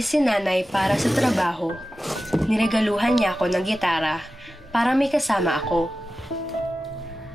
Umalis si nanay para sa trabaho, niregaluhan niya ako ng gitara para may kasama ako.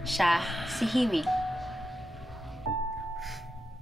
Siya, si Hiwig.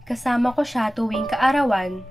Kasama ko siya tuwing kaarawan.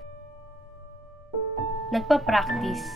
Nagpa-practice.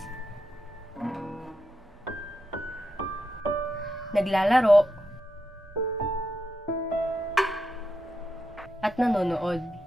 Naglalaro. At nanonood.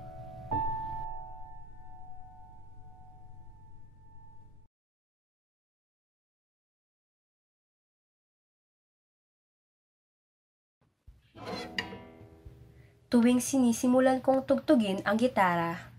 Tuwing sinisimulan kong tugtugin ang gitara,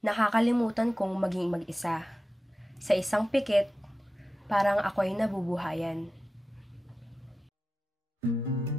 nakakalimutan kong maging mag-isa. Sa isang pikit, parang ako'y nabubuhayan. O,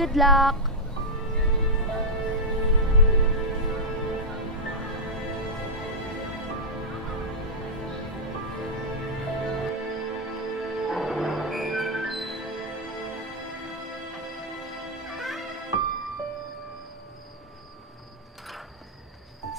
Good luck!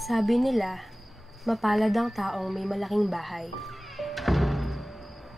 Sabi nila, mapalad ang taong may malaking bahay.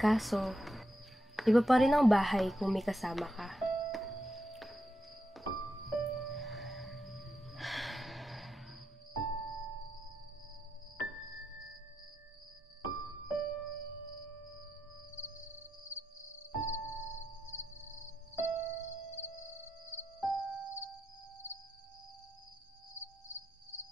Kaso, iba pa rin ang bahay kung may kasama ka.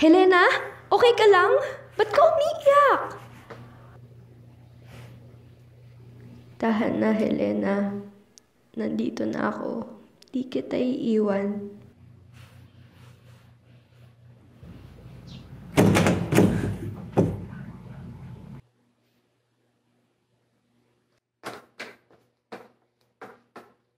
Helena, okay ka lang? Ba't ka umiiyak? Tahan na, Helena. Nandito na ako. Di kita iiwan.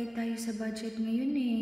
Tight tayo sa budget ngayon eh.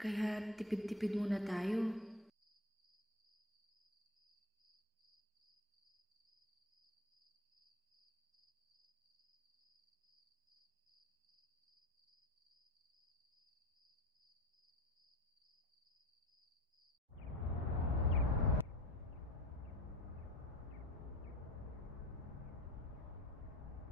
Kaya tipid-tipid muna tayo.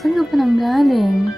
Saan ka pa nang galing?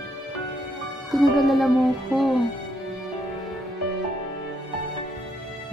Pinagalala mo ko.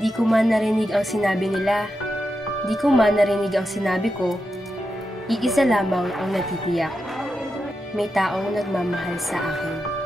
Di ko man narinig ang sinabi nila. Di ko man narinig ang sinabi ko. Iisa lamang ang natitiyak. May taong nagmamahal sa akin.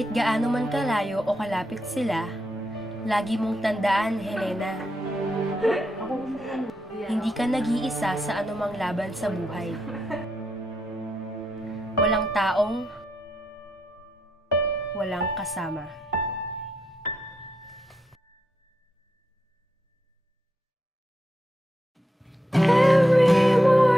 Kahit gaano man kalayo o kalapit sila, lagi mong tandaan, Helena. Hindi ka nag-iisa sa anumang laban sa buhay. Walang taong walang kasama.